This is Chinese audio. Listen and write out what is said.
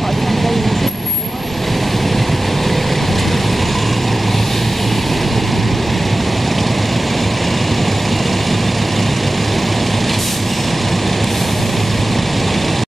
好อ的ภั